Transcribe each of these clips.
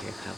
เคครับ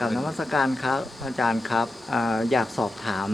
กับนมัสการครับอาจารย์ครับอ่าอยากสอบถาม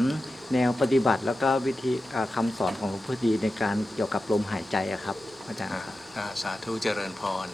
แนวปฏิบัติแล้วก็วิธีอ่าคำสอนของหลวงพ่อดีในการเกี่ยวกับลมหายใจอะครับ อาจารย์อ่าครับอ่าสาธุเจริญพร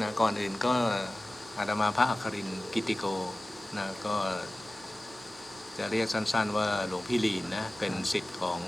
นะก่อนอื่นก็อาตมาพระอัครินทร์กิติโกนะก็จะเรียกสั้นๆว่าหลวงพี่ลีนนะเป็นสิทธิ์ของ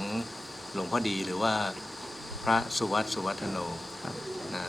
หลวงพ่อดีหรือว่าพระสุวัตสุวัฒโนครับนะ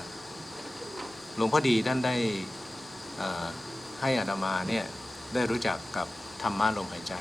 หลวงพ่อดีท่านได้เอ่อ ให้อาตมาเนี่ยได้รู้จักกับธรรมะลมหายใจ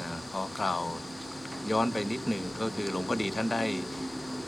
นะขอกล่าวย้อนไปนิดหนึ่งก็คือหลวงพ่อดีท่านได้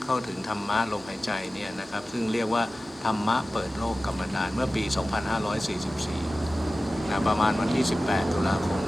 เข้าถึงธรรมะลมหายใจเนี่ยนะครับ ซึ่งเรียกว่าธรรมะเปิดโลกกรรมฐานเมื่อปี 2544นะประมาณวันที่ 18 ตุลาคม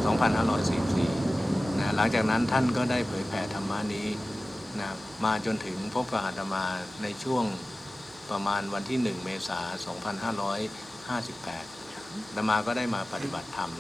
2544นะหลังจากนั้นท่านก็ได้เผยแผ่ธรรมะนี้นะมาจนถึงพบกับอาตมาในช่วงประมาณวันที่ 1 เมษายน 2558อาตมาก็ได้มาปฏิบัติธรรม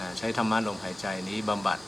นะใช้ธรรมะลมหายใจนี้บำบัด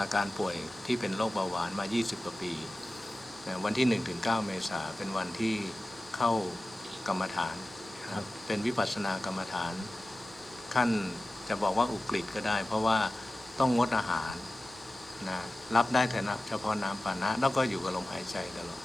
อาการป่วยที่เป็นโรคเบาหวานมา 20 กว่าปีนะวันที่1ถึง9เมษายนเป็นวันที่เข้ากรรมฐานนะครับเป็นวิปัสสนากรรมฐาน ขั้นจะบอกว่าอุกฤษก็ได้ เพราะว่าต้องงดอาหารนะรับได้แต่นะเฉพาะน้ำปานะ แล้วก็อยู่กับลมหายใจตลอด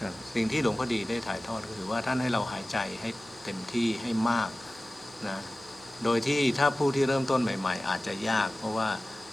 ครับสิ่งที่หลวงพ่อดีได้ถ่ายทอดก็คือว่าท่านให้เราหายใจให้ เต็มที่ให้มากนะโดยที่ถ้าผู้ที่เริ่มต้นใหม่ ๆ อาจจะยาก เพราะว่า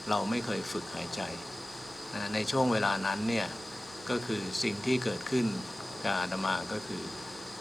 เราไม่เคยฝึกหายใจนะในช่วงเวลานั้นเนี่ยก็คือสิ่งที่เกิดขึ้นกับอาตมาก็คือ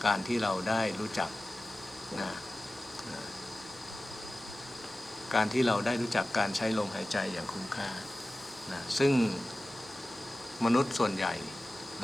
การที่เราได้รู้จักนะนะการที่เราได้รู้จักการใช้ลมหายใจอย่างคุ้มค่านะซึ่งมนุษย์ส่วนใหญ่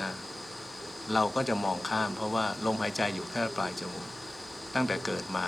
นะเราก็จะมองข้ามเพราะว่าลมหายใจอยู่แค่ปลายจมูก ตั้งแต่เกิดมา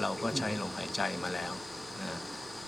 เราก็ใช้ลมหายใจมาแล้วนะ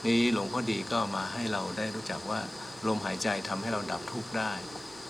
นี้หลวงพ่อดีก็มาให้เราได้รู้จักว่าลมหายใจทำให้เราดับทุกข์ได้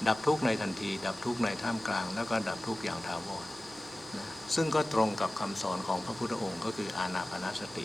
ดับทุกข์ในทันที ดับทุกข์ในท่ามกลาง แล้วก็ดับทุกข์อย่างถาวรนะซึ่งก็ตรงกับคำสอนของพระพุทธองค์ก็คืออานาปานสติ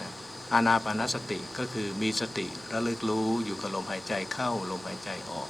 นะอานาปานสติก็คือมีสติระลึกรู้อยู่กับลมหายใจเข้าลมหายใจออก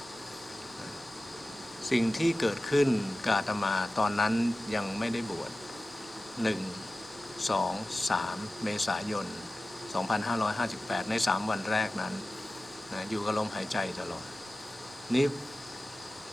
สิ่งที่เกิดขึ้นกาตมาตอนนั้นยังไม่ได้บวช หนึ่งสองสามเมษายน 2558 ใน 3 วันแรกนั้นนะอยู่กับลมหายใจตลอดนี่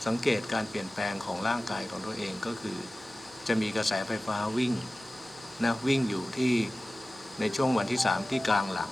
สังเกตการเปลี่ยนแปลงของร่างกายของตัวเองก็คือ จะมีกระแสไฟฟ้าวิ่งนะวิ่งอยู่ที่ในช่วงวันที่ 3 ที่กลางหลัง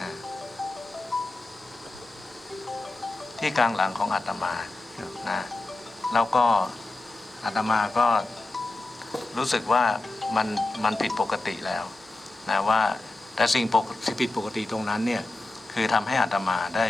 นะที่กลางหลังของอาตมานะแล้วก็อาตมาก็ รู้สึกว่ามันมันผิดปกติแล้วนะว่าแต่สิ่งปกที่ผิดปกติตรงนั้นเนี่ยคือทำให้อาตมาได้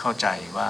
เข้าใจว่า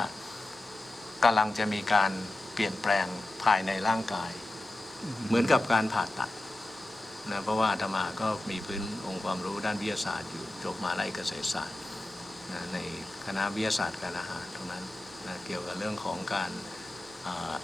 กำลังจะมีการเปลี่ยนแปลงภายในร่างกาย เหมือนกับการผ่าตัดนะเพราะว่าอาตมาก็มีพื้นองค์ความรู้ด้านวิทยาศาสตร์อยู่จบมหาลัยเกษตรศาสตร์นะในคณะวิทยาศาสตร์การอาหารตรงนั้นนะเกี่ยวกับเรื่องของการอ่า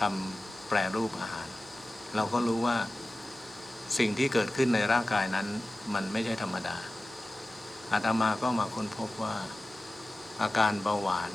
ทำแปรรูปอาหาร เราก็รู้ว่าสิ่งที่เกิดขึ้นในร่างกายนั้น มันไม่ใช่ธรรมดา อาตมาก็มาค้นพบว่า อาการเบาหวาน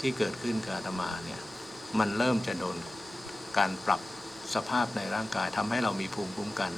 ที่เกิดขึ้นกับอาตมาเนี่ยมันเริ่มจะโดนการปรับสภาพในร่างกายทำให้เรามีภูมิคุ้มกัน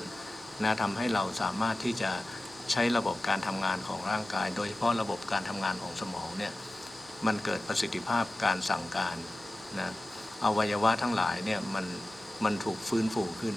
นะทำให้เราสามารถที่จะใช้ระบบการทำงานของร่างกาย โดยเฉพาะระบบการทำงานของสมองเนี่ยมันเกิดประสิทธิภาพการสั่งการนะอวัยวะทั้งหลายเนี่ยมัน มันถูกฟื้นฟูขึ้น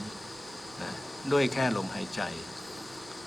นะด้วยแค่ลมหายใจ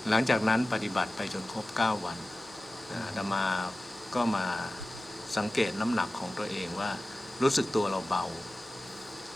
หลังจากนั้นปฏิบัติไปจนครบ 9 วันนะอาตมาก็มาสังเกตน้ำหนักของตัวเองว่ารู้สึกตัวเราเบา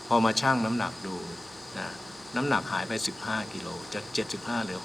พอมาชั่งน้ำหนักดูนะน้ำหนักหายไป 15กิโลจาก75เหลือ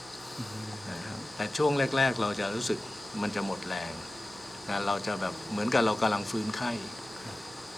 60นะครับแต่ช่วงแรก ๆ เราจะรู้สึกมันจะหมดแรงนะเราจะแบบเหมือนกับเรากำลังฟื้นไข้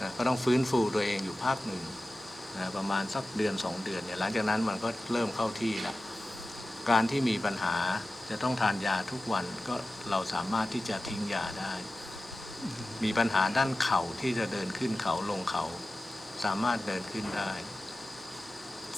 นะก็ต้องฟื้นฟูตัวเองอยู่ภาคหนึ่ง นะประมาณสักเดือน 2 เดือนเนี่ยหลังจากนั้นมันก็เริ่มเข้าที่แล้วการที่มีปัญหาจะต้องทานยาทุกวันก็เราสามารถที่จะทิ้งยาได้ มีปัญหาด้านเข่าที่จะเดินขึ้นเขาลงเขา สามารถเดินขึ้นได้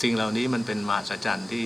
สิ่งเหล่านี้มันเป็นมหัศจรรย์ที่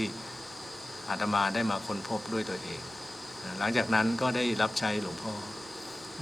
อาตมาได้มาค้นพบด้วยตัวเองนะหลังจากนั้นก็ได้รับใช้หลวงพ่อ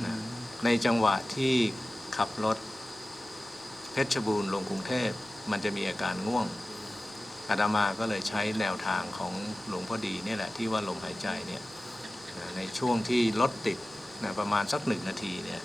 นะในจังหวะที่ขับรถเพชรบูรณ์ลงกรุงเทพ มันจะมีอาการง่วงอาตมาก็เลยใช้แนวทางของหลวงพ่อดีเนี่ยแหละที่ว่าลมหายใจเนี่ยในช่วงที่รถติดนะประมาณสักหนึ่งนาทีเนี่ย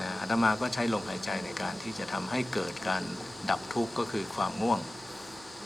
นะอาตมาก็ใช้ลมหายใจในการที่จะทำให้เกิดการดับทุกข์ก็คือความง่วง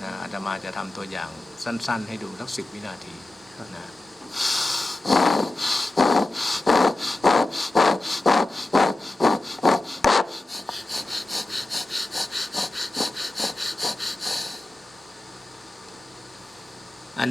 นะอาตมาจะทำตัวอย่างสั้น ๆ ให้ดูสักสิบวินาทีนะ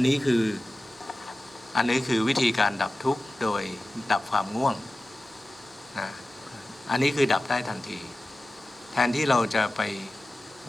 นนี้คืออันนี้คือวิธีการดับทุกข์โดยดับความง่วงนะอันนี้คือดับได้ทันที แทนที่เราจะไป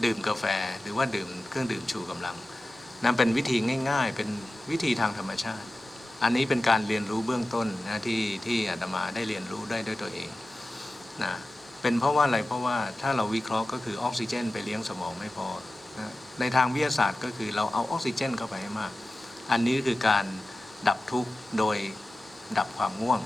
ดื่มกาแฟหรือว่าดื่มเครื่องดื่มชูกำลัง นั่นเป็นวิธีง่าย ๆ เป็นวิธีทางธรรมชาติ อันนี้เป็นการเรียนรู้เบื้องต้นนะที่ที่อาตมาได้เรียนรู้ได้ด้วยตัวเองนะเป็นเพราะว่าอะไรเพราะว่าถ้าเราวิเคราะห์ก็คือออกซิเจน ไปเลี้ยงสมองไม่พอนะในทางวิทยาศาสตร์ก็คือเราเอาออกซิเจนเข้าไปให้มาก อันนี้คือการดับทุกข์โดยดับความง่วง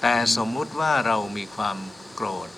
แต่สมมุติว่าเรามีความโกรธ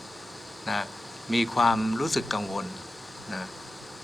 นะมีความรู้สึกกังวลนะ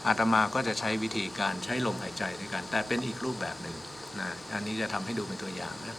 อาตมาก็จะใช้วิธีการใช้ลมหายใจด้วยกัน แต่เป็นอีกรูปแบบหนึ่งนะอันนี้จะทำให้ดูเป็นตัวอย่างนะ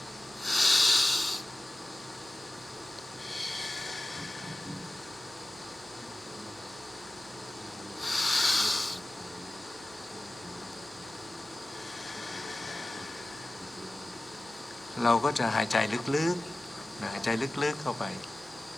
เราก็จะหายใจลึกๆนะหายใจลึกๆเข้าไป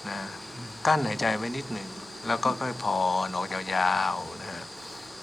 นะกั้นหายใจไว้นิดหนึ่ง แล้วก็ค่อยพอนออกยาวๆนะ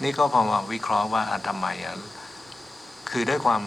นี่ก็พอมาวิเคราะห์ว่าอะทำไมอะคือด้วยความ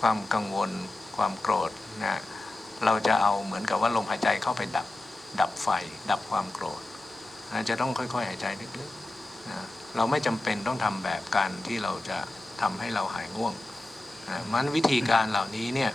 ความกังวลความโกรธนะเราจะเอาเหมือนกับว่าลมหายใจเข้าไปดับดับไฟ ดับความโกรธนะจะต้องค่อยๆหายใจลึกๆนะเราไม่จำเป็นต้องทำแบบการที่เราจะทำให้เราหายง่วงนะมันวิธีการเหล่านี้เนี่ย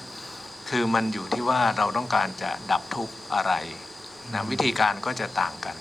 คือมันอยู่ที่ว่าเราต้องการจะดับทุกข์อะไรนะวิธีการก็จะต่างกัน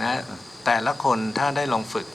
นะแต่ละคนถ้าได้ลองฝึก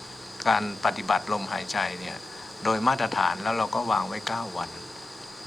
การปฏิบัติลมหายใจเนี่ยโดยมาตรฐานแล้วเราก็วางไว้ 9 วัน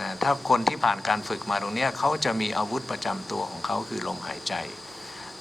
นะถ้าคนที่ผ่านการฝึกมาตรงเนี้ยเขาจะมีอาวุธประจำตัวของเขาคือลมหายใจ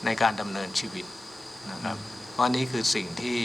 ในการดำเนินชีวิตนะครับเพราะนี่คือสิ่งที่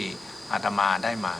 อาตมาได้มา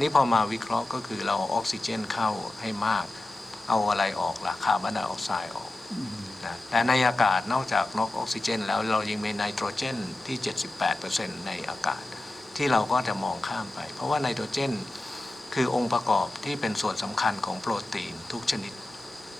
นี่พอมาวิเคราะห์ก็คือเราเอาออกซิเจนเข้าให้มาก เอาอะไรออกล่ะคาร์บอนไดออกไซด์ออกนะแต่ในอากาศนอกจากนอกออกซิเจน แล้วเรายังมีไนโตรเจนที่ 78%ในอากาศ ที่เราก็จะมองข้ามไป เพราะว่าไนโตรเจน คือองค์ประกอบที่เป็นส่วนสำคัญของโปรตีนทุกชนิด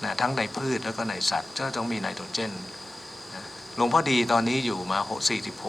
นะทั้งในพืชแล้วก็ในสัตว์ก็ต้องมีไนโตรเจนนะหลวงพ่อดีตอนนี้อยู่มา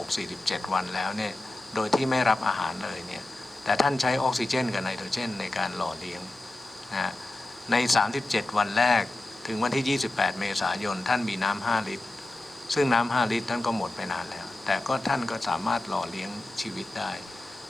46-47 วันแล้วเนี่ยโดยที่ไม่รับอาหารเลยเนี่ยแต่ท่านใช้ออกซิเจน กับไนโตรเจนในการหล่อเลี้ยงนะ ใน 37 วันแรกถึงวันที่ 28 เมษายน ท่านมีน้ำ5ลิตร ซึ่งน้ำ5ลิตรท่านก็หมดไปนานแล้ว แต่ก็ท่านก็สามารถหล่อเลี้ยงชีวิตได้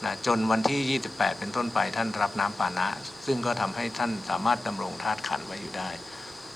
นะจนวันที่ 28 เป็นต้นไปท่านรับน้ำปานะ ซึ่งก็ทำให้ท่านสามารถดำรงธาตุขันธ์ไว้อยู่ได้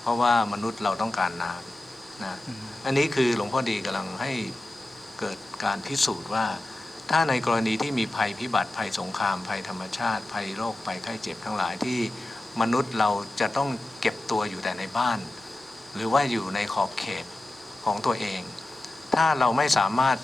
เพราะว่ามนุษย์เราต้องการน้ำนะอันนี้คือหลวงพ่อดีกำลังให้เกิดการพิสูจน์ว่า ถ้าในกรณีที่มีภัยพิบัติภัยสงครามภัยธรรมชาติ ภัยโรคภัยไข้เจ็บทั้งหลายที่ มนุษย์เราจะต้องเก็บตัวอยู่แต่ในบ้าน หรือว่าอยู่ในขอบเขตของตัวเอง ถ้าเราไม่สามารถ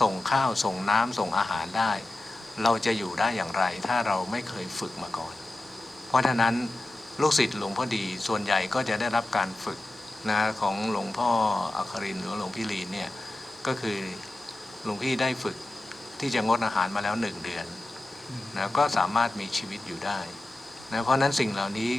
ส่งข้าวส่งน้ำส่งอาหารได้ เราจะอยู่ได้อย่างไร ถ้าเราไม่เคยฝึกมาก่อน เพราะฉะนั้นลูกศิษย์หลวงพ่อดีส่วนใหญ่ก็จะได้รับการฝึกนะของหลวงพ่ออัครินหรือหลวงพี่ลีนเนี่ยก็คือหลวงพี่ได้ฝึกที่จะงดอาหารมาแล้วหนึ่งเดือนนะก็สามารถมีชีวิตอยู่ได้ นะเพราะนั้นสิ่งเหล่านี้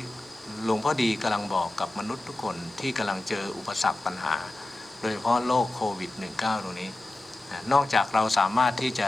หลวงพ่อดีกำลังบอกกับมนุษย์ทุกคนที่กำลังเจออุปสรรคปัญหา โดยเฉพาะโรคโควิด -19 ตรงนี้นะนอกจากเราสามารถที่จะ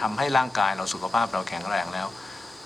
ทำให้ร่างกายเราสุขภาพเราแข็งแรงแล้ว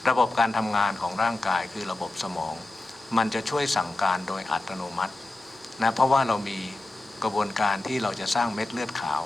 ระบบการทำงานของร่างกายคือระบบสมอง มันจะช่วยสั่งการโดยอัตโนมัตินะเพราะว่าเรามีกระบวนการที่เราจะสร้างเม็ดเลือดขาว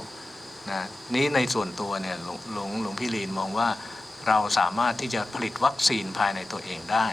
นะนี้ในส่วนตัวเนี่ยหลวงหลวงหลวงพี่ลีนมองว่า เราสามารถที่จะผลิตวัคซีนภายในตัวเองได้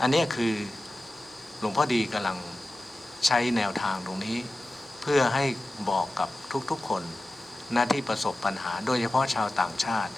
อันนี้คือหลวงพ่อดีกำลังใช้แนวทางตรงนี้ เพื่อให้บอกกับทุกๆคนหนะที่ประสบปัญหา โดยเฉพาะชาวต่างชาติ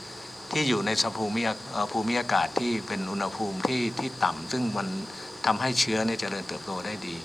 ที่อยู่ในสภูมิอาเอ่อภูมิอากาศที่เป็นอุณหภูมิที่ที่ต่ำซึ่งมันทำให้เชื้อเนี่ยเจริญเติบโตได้ดี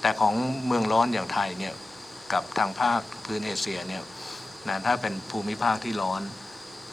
แต่ของเมืองร้อนอย่างไทยเนี่ยกับทางภาคพื้นเอเชียเนี่ยนะถ้าเป็นภูมิภาคที่ร้อน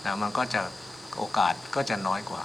นะมันก็จะ โอกาสก็จะน้อยกว่า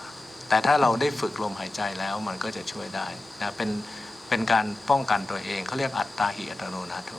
แต่ถ้าเราได้ฝึกลมหายใจแล้วมันก็จะช่วยได้นะเป็นเป็นการป้องกันตัวเองเขาเรียกอัตตาหิอัตโนนาโถ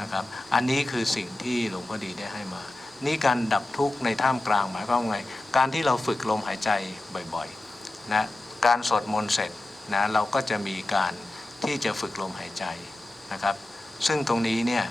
นะครับ อันนี้คือสิ่งที่หลวงพ่อดีได้ให้มา นี่การดับทุกข์ในท่ามกลางหมายความว่าไง การที่เราฝึกลมหายใจบ่อยๆนะการสวดมนต์เสร็จนะเราก็จะมีการที่จะฝึกลมหายใจนะครับ ซึ่งตรงนี้เนี่ย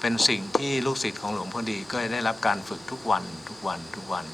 เป็นสิ่งที่ลูกศิษย์ของหลวงพ่อดีก็ได้รับการฝึกทุกวันทุกวันทุกวัน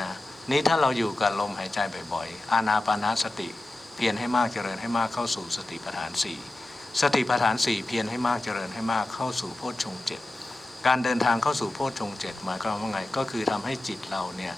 นะ นี่ถ้าเราอยู่กับลมหายใจบ่อยๆ อานาปานาสติ เพียรให้มากเจริญให้มากเข้าสู่สติปัฏฐานสี่สติปัฏฐานสี่เพียรให้มากเจริญให้มากเข้าสู่โพชฌงเจ็ดการเดินทางเข้าสู่โพชฌงเจ็ดหมายความว่าไง ก็คือทำให้จิตเราเนี่ย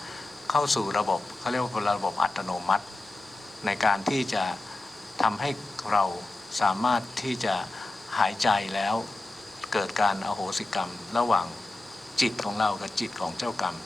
เข้าสู่ระบบเขาเรียกว่าระบบอัตโนมัติ ในการที่จะทำให้เราสามารถที่จะหายใจแล้วเกิดการอโหสิกรรม ระหว่างจิตของเรากับจิตของเจ้ากรรม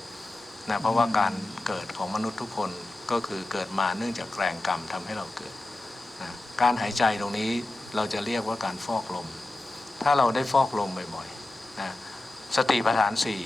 นะเพราะว่าการเกิดของมนุษย์ทุกคนก็คือเกิดมาเนื่องจากแรงกรรมทำให้เราเกิดนะการหายใจตรงนี้เราจะเรียกว่าการฟอกลม ถ้าเราได้ฟอกลมบ่อยๆนะสติปัฏฐานสี่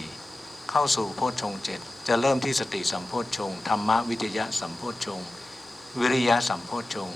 เข้าสู่โพชฌงเจ็ดจะเริ่มที่สติสัมโพชฌงธรรมวิทยะสัมโพชฌงวิริยะสัมโพชฌง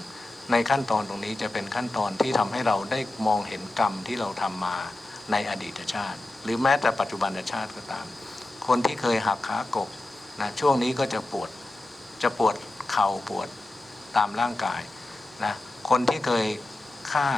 ในขั้นตอนตรงนี้จะเป็นขั้นตอนที่ทำให้เราได้มองเห็นกรรมที่เราทำมาในอดีตชาติ หรือแม้แต่ปัจจุบันชาติก็ตาม คนที่เคยหักขากบนะช่วงนี้ก็จะปวดจะปวดเข่าปวดตามร่างกายนะคนที่เคยฆ่า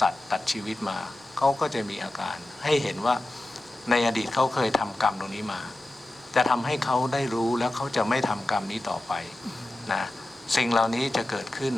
สัตว์ตัดชีวิตมาเขาก็จะมีอาการ ให้เห็นว่าในอดีตเขาเคยทำกรรมตรงนี้มา จะทำให้เขาได้รู้แล้วเขาจะไม่ทำกรรมนี้ต่อไปนะสิ่งเหล่านี้จะเกิดขึ้น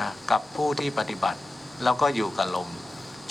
นะกับผู้ที่ปฏิบัติ แล้วก็อยู่กับลม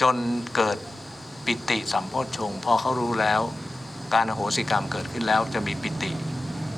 จนเกิดปิติสัมโพชฌงพอเขารู้แล้ว การอโหสิกรรมเกิดขึ้นแล้วจะมีปิติ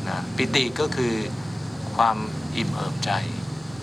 นะปิติก็คือความอิ่มเอิบใจ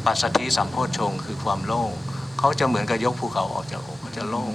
ปัสสติสัมโพชฌงค์คือความโล่งเขาจะเหมือนกับยกภูเขาออกจากอกเขาจะโล่ง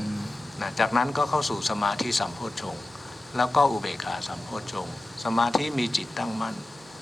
นะจากนั้นก็เข้าสู่สมาธิสัมโพชฌงค์แล้วก็อุเบกขาสัมโพชฌงค์สมาธิมีจิตตั้งมั่น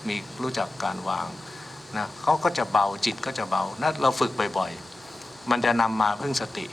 มีรู้จักการวางนะเขาก็จะเบาจิตก็จะเบานะเราฝึกบ่อยๆ มันจะนำมาพึ่งสติ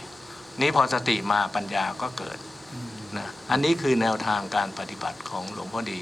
นี้พอสติมาปัญญาก็เกิด นะ อันนี้คือแนวทางการปฏิบัติของหลวงพ่อดี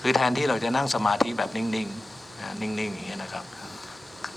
คือแทนที่เราจะนั่งสมาธิแบบนิ่งๆนะนิ่งๆอย่างเงี้ยนะครับ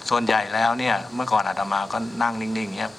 ส่วนใหญ่แล้วเนี่ยเมื่อก่อนอาตมาก็นั่งนิ่งๆเงี้ย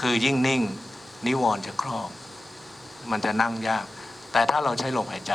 คือยิ่งนิ่งนิวรณ์จะครอบ มันจะนั่งยาก แต่ถ้าเราใช้ลมหายใจ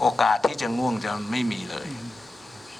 โอกาสที่จะง่วงจะไม่มีเลย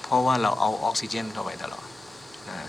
เพราะว่าเราเอาออกซิเจนเข้าไปตลอดนะ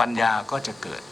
ปัญญาก็จะเกิด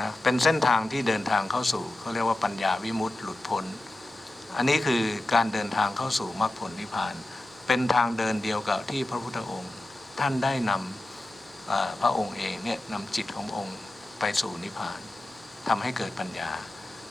นะเป็นเส้นทางที่เดินทางเข้าสู่เขาเรียกว่าปัญญาวิมุตติหลุดพ้น อันนี้คือการเดินทางเข้าสู่มรรคผลนิพพาน เป็นทางเดินเดียวกับที่พระพุทธองค์ ท่านได้นำพระองค์เองเนี่ยนำจิตขององค์ไปสู่นิพพานทำให้เกิดปัญญา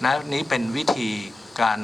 นะนี้เป็นวิธีการ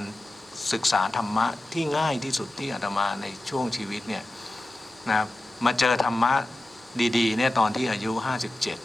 ศึกษาธรรมะที่ง่ายที่สุดที่อาตมาในช่วงชีวิตเนี่ยนะครับ มาเจอธรรมะดีๆเนี่ยตอนที่อายุ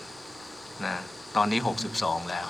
57นะตอนนี้62แล้ว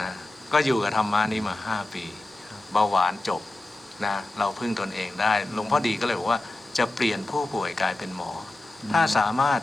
นะก็อยู่กับธรรมะนี้มา5ปีเบาหวานจบนะเราพึ่งตนเองได้หลวงพ่อดีก็เลยบอกว่าจะเปลี่ยนผู้ป่วยกลายเป็นหมอ ถ้าสามารถ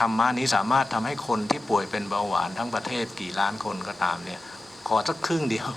ธรรมะนี้สามารถทำให้คนที่ป่วยเป็นเบาหวานทั้งประเทศกี่ล้านคนก็ตามเนี่ยขอสักครึ่งเดียว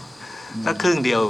สักครึ่งเดียว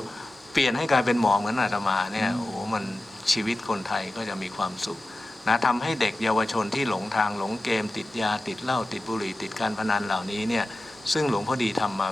เปลี่ยนให้กลายเป็นหมอเหมือนอาตมาเนี่ยโอ้โหมันชีวิตคนไทยก็จะมีความสุข นะทำให้เด็กเยาวชนที่หลงทางหลงเกม ติดยาติดเหล้าติดบุหรี่ติดการพนันเหล่านี้เนี่ยซึ่งหลวงพ่อดีทำมา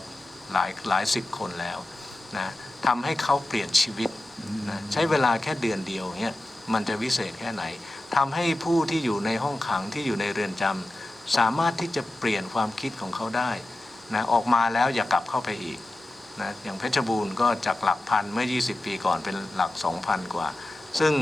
หลายหลายสิบคนแล้วนะทำให้เขาเปลี่ยนชีวิตนะใช้เวลาแค่เดือนเดียวเนี่ยมันจะวิเศษแค่ไหนทำให้ผู้ที่อยู่ในห้องขังที่อยู่ในเรือนจำสามารถที่จะเปลี่ยนความคิดของเขาได้นะออกมาแล้วอย่ากลับเข้าไปอีกนะอย่างเพชรบูรณ์ก็จากหลักพันเมื่อ 20 ปีก่อนเป็นหลัก 2,000 กว่า ซึ่ง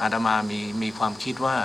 อาตมามีมีความคิดว่า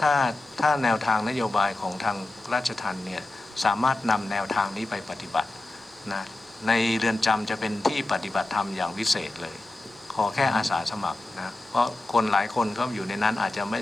ถ้าถ้าแนวทางนโยบายของทางราชทันเนี่ยสามารถนำแนวทางนี้ไปปฏิบัตินะในเรือนจำจะเป็นที่ปฏิบัติธรรมอย่างวิเศษเลย ขอแค่อาสาสมัครนะเพราะคนหลายคนก็อยู่ในนั้นอาจจะไม่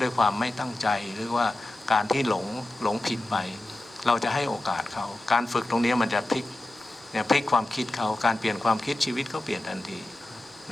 ด้วยความไม่ตั้งใจหรือว่าการที่หลงหลงผิดไป เราจะให้โอกาสเขาการฝึกตรงนี้มันจะพลิกเนี่ยพลิกความคิดเขาการเปลี่ยนความคิดชีวิตเขาเปลี่ยนทันที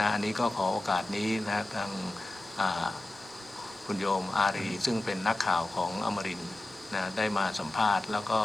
นะอันนี้ก็ขอโอกาสนี้นะทางอ่า คุณโยมอารี ซึ่งเป็นนักข่าวของอมรินนะได้มาสัมภาษณ์ แล้วก็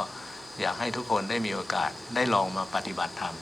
อยากให้ทุกคนได้มีโอกาสได้ลองมาปฏิบัติธรรม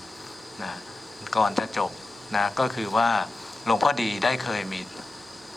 นะก่อนจะจบนะก็คือว่าหลวงพ่อดีได้เคยมี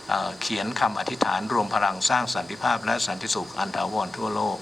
เเขียนคำอธิษฐานรวมพลังสร้างสันติภาพ และสันติสุขอันถาวรทั่วโลก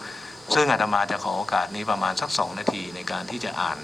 ซึ่งอาตมาจะขอโอกาสนี้ประมาณสักสองนาทีในการที่จะอ่าน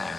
นะ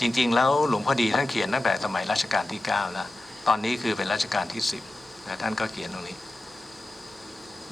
จริงๆ แล้วหลวงพ่อดีท่านเขียนตั้งแต่สมัยรัชกาลที่ 9 แล้ว ตอนนี้คือเป็นรัชกาลที่10นะท่านก็เขียนตรงนี้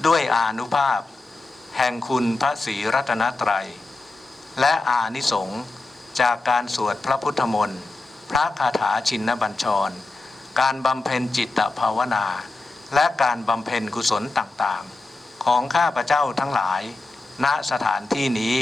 ด้วยอานุภาพ แห่งคุณพระศรีรัตนตรัย และอานิสงส์จากการสวดพระพุทธมนต์พระคาถาชินบัญชร การบำเพ็ญจิตภาวนา และการบำเพ็ญกุศลต่างๆ ของข้าพเจ้าทั้งหลาย ณสถานที่นี้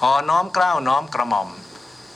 ขอน้อมเกล้าน้อมกระหม่อม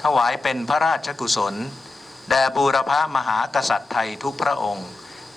ถวายเป็นพระราชกุศล แด่บูรพามหากษัตริย์ไทยทุกพระองค์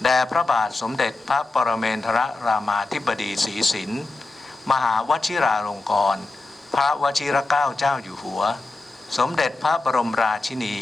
แด่พระบาทสมเด็จพระปรเมนทรรามาธิบดีศรีสินมหาวชิราลงกรณพระวชิรเกล้าเจ้าอยู่หัว สมเด็จพระบรมราชินี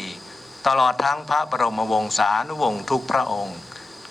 ตลอดทั้งพระบรมวงศานุวงศ์ทุกพระองค์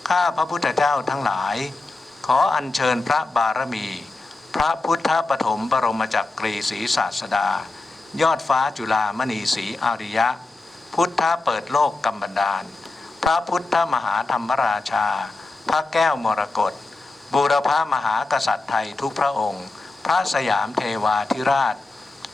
ข้าพระพุทธเจ้าทั้งหลาย ขออัญเชิญพระบารมี พระพุทธปฐมบรมจักรีศรีศาสดา ยอดฟ้าจุฬามณีศรีอาริยะ พุทธะเปิดโลกกำบันดาล พระพุทธมหาธรรมราชา พระแก้วมรกตบูรพามหากษัตริย์ไทยทุกพระองค์ พระสยามเทวาธิราช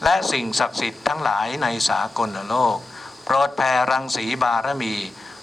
และสิ่งศักดิ์สิทธิ์ทั้งหลายในสากลโลก โปรดแผ่รังสีบารมี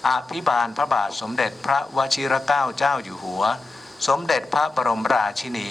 อภิบาลพระบาทสมเด็จพระวชิรเกล้าเจ้าอยู่หัว สมเด็จพระบรมราชินี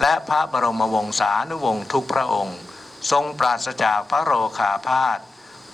และพระบรมวงศานุวงศ์ทุกพระองค์ ทรงปราศจากพระโรคาพาธ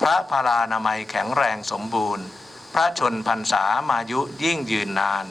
พระพลานามัยแข็งแรงสมบูรณ์ พระชนพรรษามายุยิ่งยืนนาน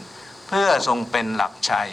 เพื่อทรงเป็นหลักชัย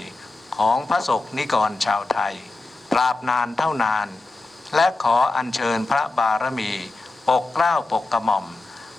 ของพระศกนิกรชาวไทย ตราบนานเท่านาน และขออัญเชิญพระบารมี ปกเกล้าปกกระหม่อม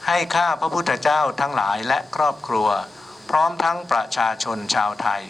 ให้ข้าพระพุทธเจ้าทั้งหลายและครอบครัว พร้อมทั้งประชาชนชาวไทย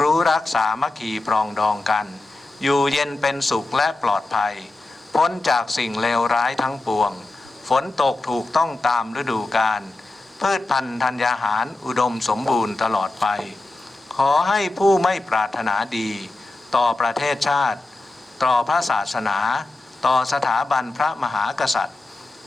รู้รักษามัคคีปรองดองกัน อยู่เย็นเป็นสุขและปลอดภัย พ้นจากสิ่งเลวร้ายทั้งปวง ฝนตกถูกต้องตามฤดูกาลพืชพันธุ์ธัญญาหารอุดมสมบูรณ์ตลอดไป ขอให้ผู้ไม่ปรารถนาดี ต่อประเทศชาติ ต่อพระศาสนา ต่อสถาบันพระมหากษัตริย์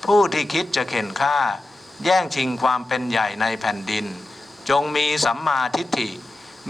ผู้ที่คิดจะเข็นฆ่า แย่งชิงความเป็นใหญ่ในแผ่นดิน จงมีสัมมาทิฏฐิ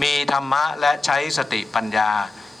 มีธรรมะและใช้สติปัญญา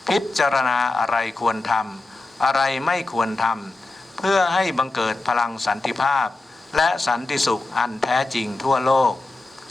พิจารณาอะไรควรทำอะไรไม่ควรทำ เพื่อให้บังเกิดพลังสันติภาพ และสันติสุขอันแท้จริงทั่วโลก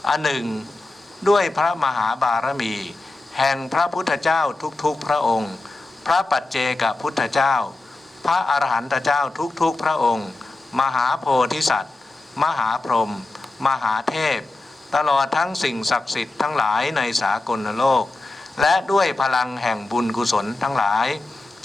อันหนึ่ง ด้วยพระมหาบารมี แห่งพระพุทธเจ้าทุกๆพระองค์ พระปัจเจกพุทธเจ้า พระอรหันตเจ้าทุกๆพระองค์ มหาโพธิสัตว์ มหาพรหมมหาเทพ ตลอดทั้งสิ่งศักดิ์สิทธิ์ทั้งหลายในสากลโลก และด้วยพลังแห่งบุญกุศลทั้งหลาย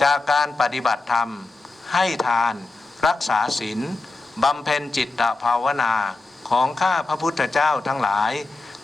จากการปฏิบัติธรรมให้ทาน รักษาศีลบำเพ็ญจิตภาวนาของข้าพระพุทธเจ้าทั้งหลาย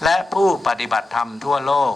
และผู้ปฏิบัติธรรมทั่วโลก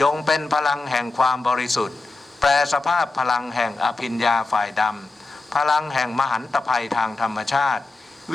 จงเป็นพลังแห่งความบริสุทธิ์ แปลสภาพพลังแห่งอภิญญาฝ่ายดำพลังแห่งมหันตภัยทางธรรมชาติ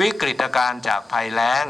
วิกฤตการจากภัยแล้ง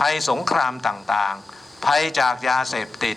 ภัยสงครามต่างๆ ภัยจากยาเสพติด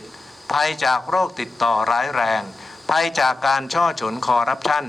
ภัยจากโรคติดต่อร้ายแรง ภัยจากการช่อฉนคอร์รัปชัน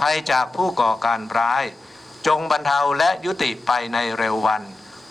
ภัยจากผู้ก่อการร้าย จงบรรเทาและยุติไปในเร็ววัน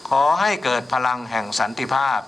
ขอให้เกิดพลังแห่งสันติภาพ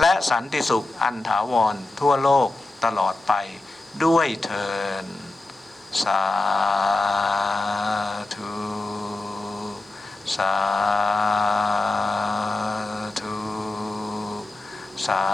และสันติสุขอันถาวรทั่วโลกตลอดไปด้วยเทินสาธุสาธุสา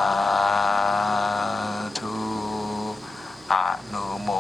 ธุ อนุโม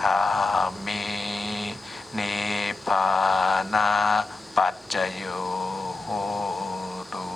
ทามิ นิพพานาปัจจโยโหตุ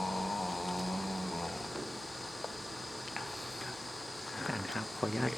อาจารย์ครับขออนุญาต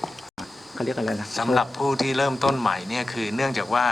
เขาเรียก อะไรนะสำหรับผู้ที่เริ่มต้นใหม่เนี่ยคือเนื่องจากว่า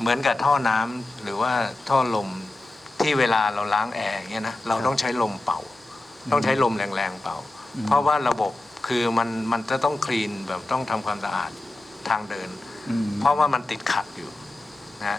เหมือนกับท่อน้ำหรือว่าท่อลมที่เวลาเราล้างแอร์เนี่ยนะเราต้องใช้ลมเป่า ต้องใช้ลมแรงๆเป่า อืม เพราะว่าระบบคือมันมันจะต้องคลีนแบบต้องทำความสะอาดทางเดิน อืม เพราะว่ามันติดขัดอยู่นะ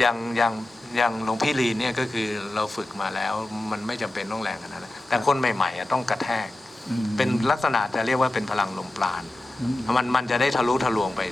อย่างอย่างอย่างหลวงพี่ลีนเนี่ยก็คือเราฝึกมาแล้วมันไม่จำเป็นต้องแรงขนาดนั้นแต่คนใหม่ๆอะต้องกระแทกอืมเป็นลักษณะจะเรียกว่าเป็นพลังลมปราณอื มมันมันจะได้ทะลุทะลวงไป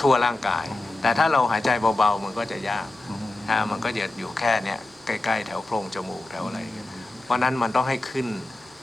ทั่วร่างกาย แต่ถ้าเราหายใจเบาๆมันก็จะยากอืมนะมันก็จะอยู่แค่เนี้ยใกล้ๆ แถวโพรงจมูกแถวอะไรอย่างเงี้ยเพราะนั้นมันต้องให้ขึ้น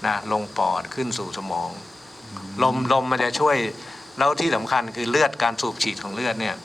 นะลงปอดขึ้นสู่สมอง ลมลมมันจะช่วยแล้วที่สำคัญคือเลือดการสูบฉีดของเลือดเนี่ย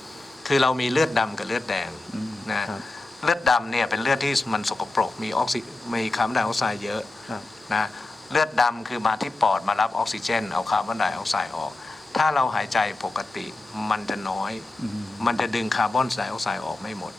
คือเรามีเลือดดำกับเลือดแดงอืมนะครับเลือดดำเนี่ยเป็นเลือดที่มันสกปรกมีออกซิมีคาร์บอนไดออกไซด์เยอะครับนะเลือดดำคือมาที่ปอดมารับออกซิเจน เอาคาร์บอนไดออกไซด์ออก ถ้าเราหายใจปกติมันจะน้อยอืมมันจะดึงคาร์บอนไดออกไซด์ออกไม่หมด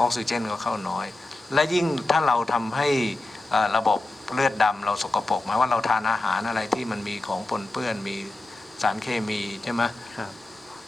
ออกซิเจนก็เข้าน้อย และยิ่งถ้าเราทำให้เอ่อระบบเลือดดำเราสกปรกหมายว่าเราทานอาหารอะไรที่มันมีของปนเปื้อนมีสารเคมีใช่ไหมครับ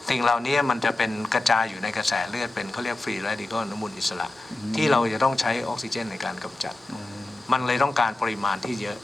สิ่งเหล่านี้มันจะเป็นกระจายอยู่ในกระแสเลือดเป็นเขาเรียกฟรีแรดิคอลน้ำมูลอิสระอืมที่เราจะต้องใช้ออกซิเจนในการกำจัดอืมมันเลยต้องการปริมาณที่เยอะ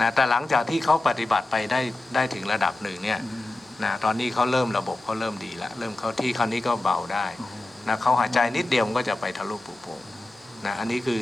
นะแต่หลังจากที่เขาปฏิบัติไปได้ได้ถึงระดับหนึ่งเนี่ยอืม นะตอนนี้เขาเริ่มระบบเขาเริ่มดีแล้วเริ่มเข้าที่คราวนี้ก็เบาได้อ๋อนะเขาหายใจนิดเดียวมันก็จะไปทะลุปุโป่งนะอันนี้คือ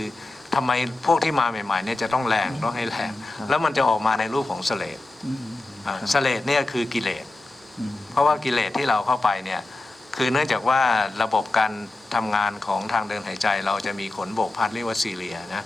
ทำไมพวกที่มาใหม่ๆเนี่ยจะต้องแรงต้องให้แรงแล้วมันจะออกมาในรูปของเสลดอืมอ่าครับเสลดเนี่ยคือกิเลสอืมเพราะว่ากิเลสที่เราเข้าไปเนี่ยคือเนื่องจากว่าระบบการทำงานของทางเดินหายใจเราจะมีขนโบกพัดเรียกว่าซีเลียนะ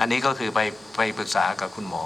อันนี้ก็คือไปไปปรึกษากับคุณหมอ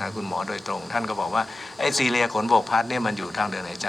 นะคุณหมอโดยตรง ท่านก็บอกว่าไอ้ซีเลียขนโบกพัดเนี่ยมันอยู่ทางเดินหายใจ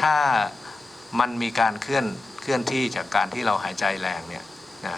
ถ้ามันมีการเคลื่อนเคลื่อนที่จากการที่เราหายใจแรงเนี่ยนะ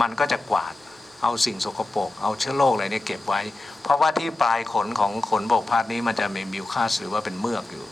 มันก็จะกวาดเอาสิ่งสกปรกเอาเชื้อโรคอะไรเนี่ยเก็บไว้ เพราะว่าที่ปลายขนของขนโบกพัดนี้มันจะมีมิวคัสหรือว่าเป็นเมือกอยู่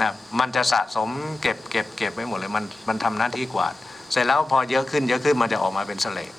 นะมันจะสะสมเก็บเก็บเก็บไว้หมดเลยมันมันทำหน้าที่กวาด เสร็จแล้วพอเยอะขึ้นเยอะขึ้นมันจะออกมาเป็นเสลด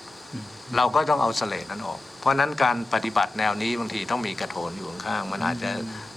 เราก็ต้องเอาเสลดนั้นออก เพราะฉะนั้นการปฏิบัติแนวนี้บางทีต้องมีกระโถนอยู่ข้างๆมันอาจจะ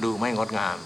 ดูไม่งดงาม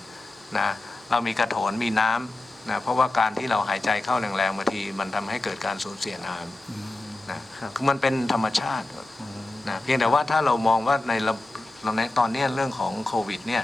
นะเรามีกระโถนมีน้ำนะเพราะว่าการที่เราหายใจเข้าแรงๆบางทีมันทำให้เกิดการสูญเสียน้อืมำนะครับคือมันเป็นธรรมชาติอ๋อนะเพียงแต่ว่าถ้าเรามองว่าในระเราในตอนเนี้ยเรื่องของโควิดเนี่ย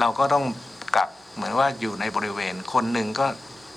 เราก็ต้องกักเหมือนว่าอยู่ในบริเวณคนหนึ่งก็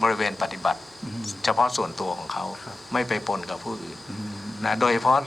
บริเวณปฏิบัติอืมเฉพาะส่วนตัวของเขาครับไม่ไปปนกับผู้อื่นอืม นะโดยเฉพาะ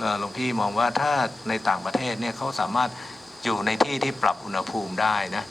เอ่อหลวงพี่มองว่าถ้าในต่างประเทศเนี่ยเขาสามารถอยู่ในที่ที่ปรับอุณหภูมิได้นะ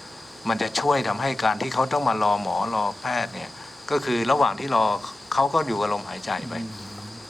มันจะช่วยทำให้การที่เขาต้องมารอหมอรอแพทย์เนี่ยก็คือระหว่างที่รอเขาก็อยู่กับลมหายใจไป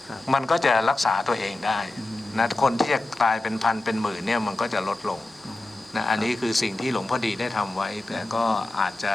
ครับมันก็จะรักษาตัวเองได้อืมนะคนที่จะตายเป็นพันเป็นหมื่นเนี่ยมันก็จะลดลงอ๋อนะอันนี้คือสิ่งที่หลวงพ่อดีได้ทำไว้ แต่ก็อาจจะ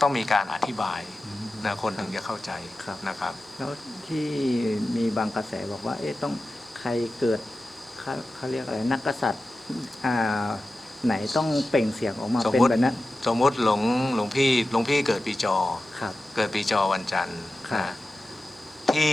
ต้องมีการอธิบายอืม นะคนถึงจะเข้าใจครับ นะครับ แล้วที่มีบางกระแสบอกว่า เอ๊ะต้องใครเกิดเขาเขาเรียกอะไรนักกษัตริย์อ่าไหนต้องเปล่งเสียงออกมาสมเป็นมุติ แบบนั้นสมมุติหลวงหลวงพี่หลวงพี่เกิดปีจอ ครับ เกิดปีจอวันจันทร์ครับ นะที่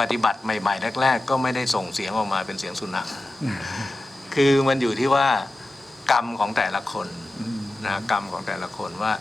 ปฏิบัติใหม่ ๆ แรก ๆ ก็ไม่ได้ส่งเสียงออกมาเป็นเสียงสุนัข คือมันอยู่ที่ว่ากรรมของแต่ละคนอืมนะกรรมของแต่ละคนว่า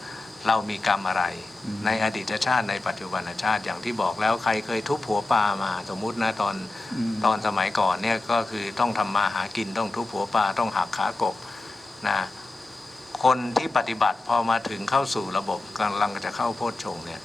เรามีกรรมอะไรอืมในอดีตชาติในปัจจุบันชาติอย่างที่บอกแล้วใครเคยทุบหัวปลามา สมมุตินะตอนมตอนสมัยก่อนเนี่ยก็คือต้องทำมาหากินต้องทุบหัวปลาต้องหักขากบนะคนที่ปฏิบัติพอมาถึงเข้าสู่ระบบกำลังจะเข้าโพชฌงค์เนี่ย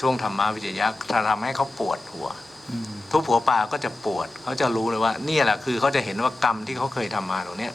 ช่วงธรรมวิจยะถ้าทำให้เขาปวดหัวอืมทุบหัวปลาก็จะปวดเขาจะรู้เลยว่าเนี่ยแหละคือเขาจะเห็นว่ากรรมที่เขาเคยทำมาตรงเนี้ย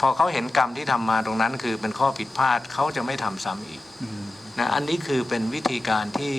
พอเขาเห็นกรรมที่ทำมาตรงนั้น คือเป็นข้อผิดพลาดเขาจะไม่ทำซ้ำอีกอืมนะอันนี้คือเป็นวิธีการที่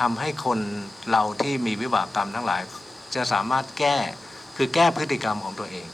ทำให้คนเราที่มีวิบากกรรมทั้งหลาย จะสามารถแก้คือแก้พฤติกรรมของตัวเอง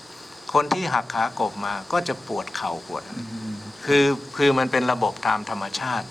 คนที่หักขากบมาก็จะปวดเข่าปวดอืมคือคือมันเป็นระบบตามธรรมชาติ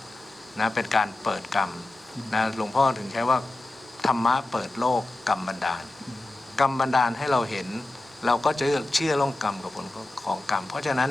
นะเป็นการเปิดกรรมนะหลวงพ่อถึงใช้ว่าธรรมะเปิดโลกกรรมบันดาล กรรมบันดาลให้เราเห็น เราก็จะเชื่อเรื่องกรรมกับผลของกรรม เพราะฉะนั้น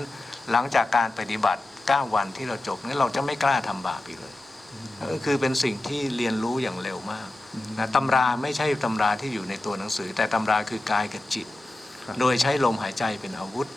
หลังจากการปฏิบัติ 9 วันที่เราจบนี่เราจะไม่กล้าทำบาปอีกเลยก็คือเป็นสิ่งที่เรียนรู้อย่างเร็วมากนะตำราไม่ใช่ตำราที่อยู่ในตัวหนังสือ แต่ตำราคือกายกับจิตครับโดยใช้ลมหายใจเป็นอาวุธ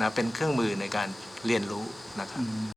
นะเป็นเครื่องมือในการเรียนรู้นะครับอืม